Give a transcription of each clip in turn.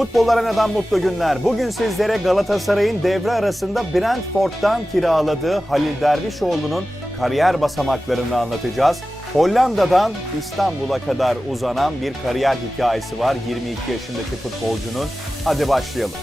Futbol Arena'dan mutlu günler. Bugün sizlere Galatasaray'ın devre arasında Brentford'dan kiraladığı Halil Dervişoğlu'nun kariyer basamaklarını anlatacağız. Hollanda'dan İstanbul'a kadar uzanan bir kariyer hikayesi var 22 yaşındaki futbolcunun. Hadi başlayalım.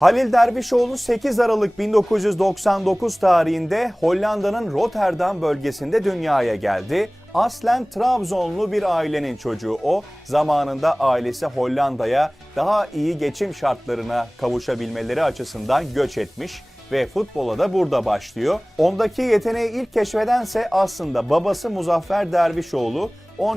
Halil Dervişoğlu 8 Aralık 1999 tarihinde Hollanda'nın Rotterdam bölgesinde dünyaya geldi. Aslen Trabzonlu bir ailenin çocuğu o. Zamanında ailesi Hollanda'ya daha iyi geçim şartlarına kavuşabilmeleri açısından göç etmiş ve futbola da burada başlıyor. Ondaki yeteneği ilk keşfedense aslında babası Muzaffer Dervişoğlu 10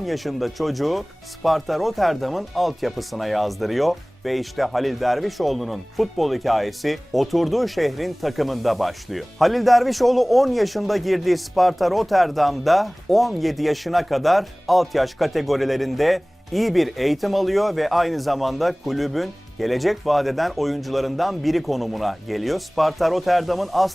yaşında çocuğu Sparta Rotterdam'ın altyapısına yazdırıyor ve işte Halil Dervişoğlu'nun futbol hikayesi oturduğu şehrin takımında başlıyor. Halil Dervişoğlu 10 yaşında girdiği Sparta Rotterdam'da 17 yaşına kadar alt yaş kategorilerinde iyi bir eğitim alıyor ve aynı zamanda kulübün gelecek vadeden oyuncularından biri konumuna geliyor. Sparta Rotterdam'ın az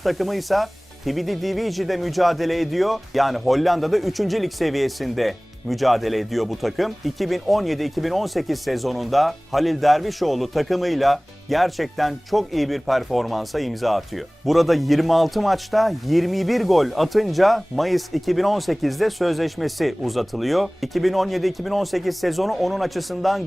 takımı ise TBD Division'de mücadele ediyor. Yani Hollanda'da 3. lig seviyesinde mücadele ediyor bu takım. 2017-2018 sezonunda Halil Dervişoğlu takımıyla gerçekten çok iyi bir performansa imza atıyor. Burada 26 maçta 21 gol atınca Mayıs 2018'de sözleşmesi uzatılıyor. 2017-2018 sezonu onun açısından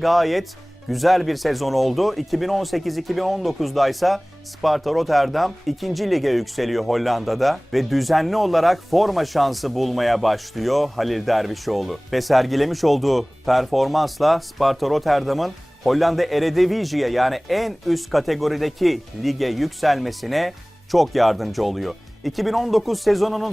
gayet güzel bir sezon oldu. 2018-2019'da ise Sparta Rotterdam 2. lige yükseliyor Hollanda'da ve düzenli olarak forma şansı bulmaya başlıyor Halil Dervişoğlu. Ve sergilemiş olduğu performansla Sparta Rotterdam'ın Hollanda Eredivisie'ye yani en üst kategorideki lige yükselmesine çok yardımcı oluyor. 2019 sezonunun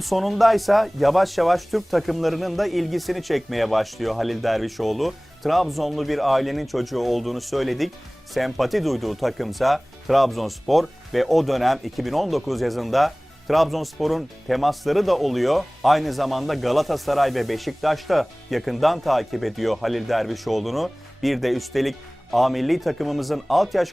sonundaysa yavaş yavaş Türk takımlarının da ilgisini çekmeye başlıyor Halil Dervişoğlu. Trabzonlu bir ailenin çocuğu olduğunu söyledik. Sempati duyduğu takımsa Trabzonspor ve o dönem 2019 yazında Trabzonspor'un temasları da oluyor. Aynı zamanda Galatasaray ve Beşiktaş'ta yakından takip ediyor Halil Dervişoğlu'nu. Bir de üstelik A milli takımımızın alt yaş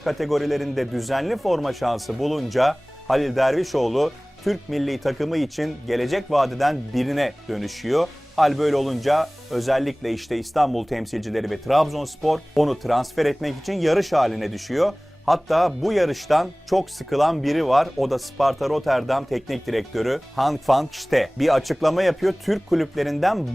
kategorilerinde düzenli forma şansı bulunca Halil Dervişoğlu Türk milli takımı için gelecek vadeden birine dönüşüyor. Hal böyle olunca özellikle işte İstanbul temsilcileri ve Trabzonspor onu transfer etmek için yarış haline düşüyor. Hatta bu yarıştan çok sıkılan biri var. O da Sparta Rotterdam Teknik Direktörü Hank van Ste. Bir açıklama yapıyor. Türk kulüplerinden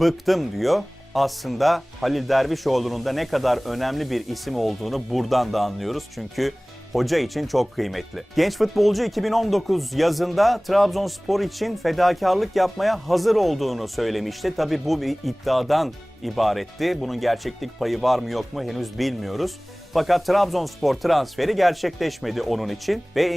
bıktım diyor. Aslında Halil Dervişoğlu'nun da ne kadar önemli bir isim olduğunu buradan da anlıyoruz. Çünkü hoca için çok kıymetli. Genç futbolcu 2019 yazında Trabzonspor için fedakarlık yapmaya hazır olduğunu söylemişti. Tabi bu bir iddiadan ibaretti. Bunun gerçeklik payı var mı yok mu henüz bilmiyoruz. Fakat Trabzonspor transferi gerçekleşmedi onun için ve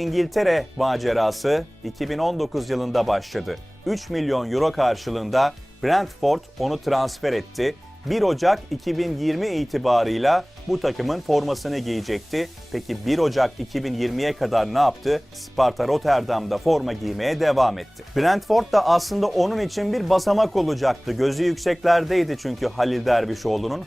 İngiltere macerası 2019 yılında başladı. 3 milyon euro karşılığında Brentford onu transfer etti. 1 Ocak 2020 itibarıyla bu takımın formasını giyecekti. Peki 1 Ocak 2020'ye kadar ne yaptı? Sparta Rotterdam'da forma giymeye devam etti. Brentford da aslında onun için bir basamak olacaktı. Gözü yükseklerdeydi çünkü Halil Dervişoğlu'nun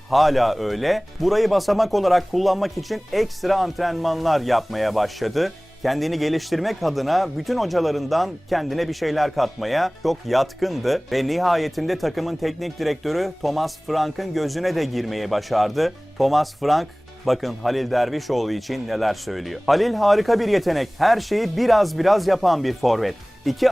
hala öyle. Burayı basamak olarak kullanmak için ekstra antrenmanlar yapmaya başladı kendini geliştirmek adına bütün hocalarından kendine bir şeyler katmaya çok yatkındı ve nihayetinde takımın teknik direktörü Thomas Frank'ın gözüne de girmeyi başardı. Thomas Frank Bakın Halil Dervişoğlu için neler söylüyor. Halil harika bir yetenek. Her şeyi biraz biraz yapan bir forvet. İki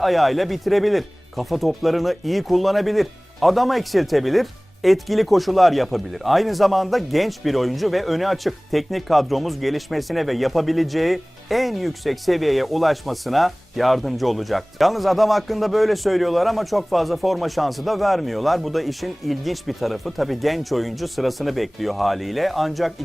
ayağıyla bitirebilir. Kafa toplarını iyi kullanabilir. Adama eksiltebilir etkili koşular yapabilir. Aynı zamanda genç bir oyuncu ve öne açık. Teknik kadromuz gelişmesine ve yapabileceği en yüksek seviyeye ulaşmasına yardımcı olacaktır. Yalnız adam hakkında böyle söylüyorlar ama çok fazla forma şansı da vermiyorlar. Bu da işin ilginç bir tarafı. Tabii genç oyuncu sırasını bekliyor haliyle. Ancak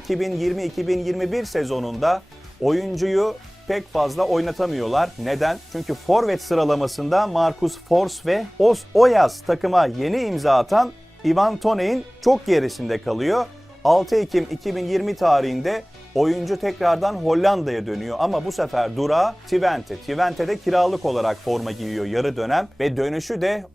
2020-2021 sezonunda oyuncuyu pek fazla oynatamıyorlar. Neden? Çünkü forvet sıralamasında Marcus Fors ve Os Oyas takıma yeni imza atan Ivan Toney'in çok gerisinde kalıyor. 6 Ekim 2020 tarihinde oyuncu tekrardan Hollanda'ya dönüyor ama bu sefer durağı Twente. Twente'de kiralık olarak forma giyiyor yarı dönem ve dönüşü de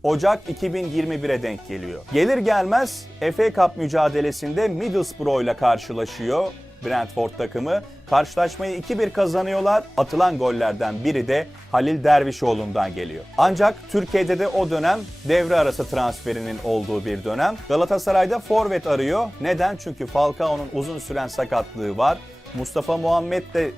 Ocak 2021'e denk geliyor. Gelir gelmez FA Cup mücadelesinde Middlesbrough ile karşılaşıyor. Brentford takımı. Karşılaşmayı 2-1 kazanıyorlar. Atılan gollerden biri de Halil Dervişoğlu'ndan geliyor. Ancak Türkiye'de de o dönem devre arası transferinin olduğu bir dönem. Galatasaray'da forvet arıyor. Neden? Çünkü Falcao'nun uzun süren sakatlığı var. Mustafa Muhammed'le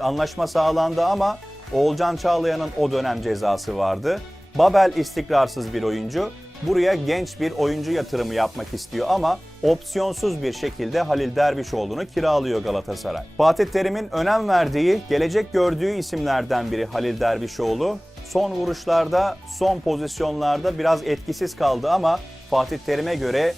anlaşma sağlandı ama Oğulcan Çağlayan'ın o dönem cezası vardı. Babel istikrarsız bir oyuncu. Buraya genç bir oyuncu yatırımı yapmak istiyor ama opsiyonsuz bir şekilde Halil Dervişoğlu'nu kiralıyor Galatasaray. Fatih Terim'in önem verdiği, gelecek gördüğü isimlerden biri Halil Dervişoğlu. Son vuruşlarda, son pozisyonlarda biraz etkisiz kaldı ama Fatih Terim'e göre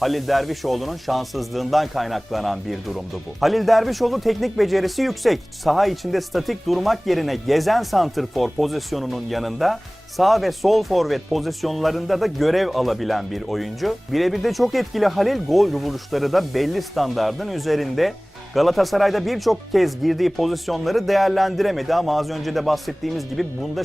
Halil Dervişoğlu'nun şanssızlığından kaynaklanan bir durumdu bu. Halil Dervişoğlu teknik becerisi yüksek. Saha içinde statik durmak yerine gezen santrfor pozisyonunun yanında sağ ve sol forvet pozisyonlarında da görev alabilen bir oyuncu. Birebir de çok etkili Halil gol vuruşları da belli standardın üzerinde. Galatasaray'da birçok kez girdiği pozisyonları değerlendiremedi ama az önce de bahsettiğimiz gibi bunda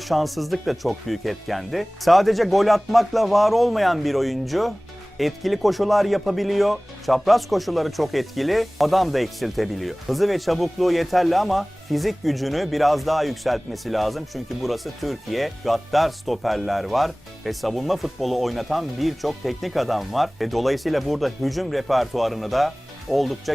şanssızlık da çok büyük etkendi. Sadece gol atmakla var olmayan bir oyuncu etkili koşular yapabiliyor. Çapraz koşuları çok etkili. Adam da eksiltebiliyor. Hızı ve çabukluğu yeterli ama fizik gücünü biraz daha yükseltmesi lazım. Çünkü burası Türkiye. Gaddar stoperler var ve savunma futbolu oynatan birçok teknik adam var. Ve dolayısıyla burada hücum repertuarını da oldukça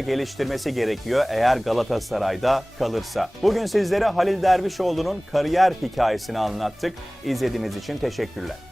geliştirmesi gerekiyor eğer Galatasaray'da kalırsa. Bugün sizlere Halil Dervişoğlu'nun kariyer hikayesini anlattık. İzlediğiniz için teşekkürler.